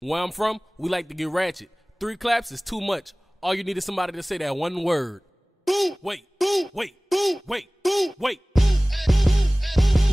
Where I'm from, we like to get ratchet. Three claps is too much. All you need is somebody to say that one word. Wait, wait, wait, wait.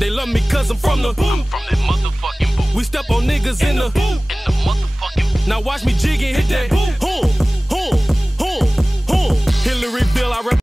They love me cause I'm from the From that motherfucking boom. We step on niggas in the In the motherfucking. Now watch me jig and hit that. boom. Boom, boom, boom, boom. Hillary Bill, I rep.